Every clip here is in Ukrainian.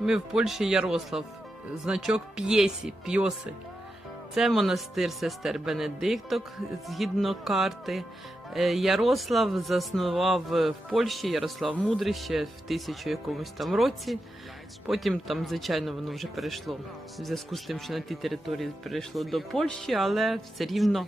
Ми в Польщі Ярослав, значок п'єсі, п'йоси. Це монастир сестер Бенедикток згідно карти. Е, Ярослав заснував в Польщі Ярослав Мудрий ще в тисячу якомусь там році. Потім там, звичайно, воно вже перейшло в зв'язку з тим, що на тій території перейшло до Польщі, але все рівно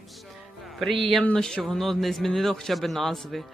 приємно, що воно не змінило хоча б назви.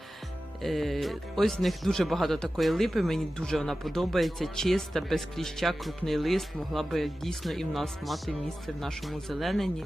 Е, ось в них дуже багато такої липи, мені дуже вона подобається. Чиста, без кліща, крупний лист, могла би дійсно і в нас мати місце в нашому зеленені.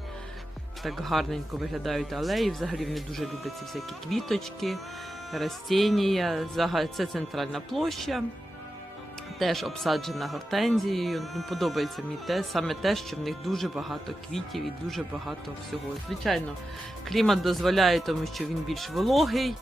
Так гарненько виглядають алеї. Взагалі вони дуже люблять ці всякі квіточки, растіння. Це центральна площа. Теж обсаджена гортензією. Ну, подобається мені те, саме те, що в них дуже багато квітів і дуже багато всього. Звичайно, клімат дозволяє, тому що він більш вологий,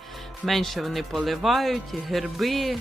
менше вони поливають, герби, е,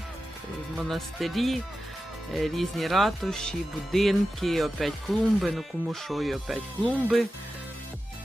монастирі, е, різні ратуші, будинки, опять клумби. Ну кому що і опять клумби.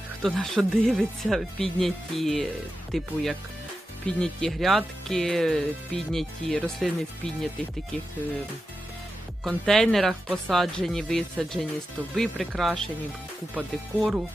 Хто на що дивиться, підняті, типу як підняті грядки, підняті рослини в піднятих таких е, контейнерах посаджені, висаджені, стовби прикрашені, купа декору.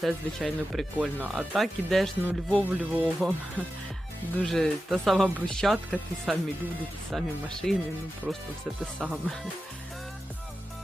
Це, звичайно, прикольно. А так ідеш, ну, Львов Львовом. Дуже та сама брусчатка, ті самі люди, ті самі машини, ну просто все те саме.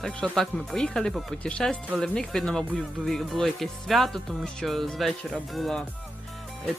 Так що так ми поїхали, попутешествували. В них, видно, мабуть, було якесь свято, тому що з вечора була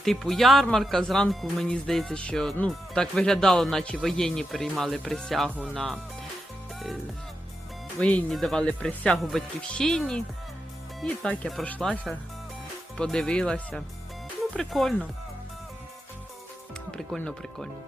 типу ярмарка. Зранку мені здається, що ну, так виглядало, наче воєнні приймали присягу на е, воєнні давали присягу батьківщині. І так я пройшлася, подивилася. Ну, прикольно. Прикольно, прикольно.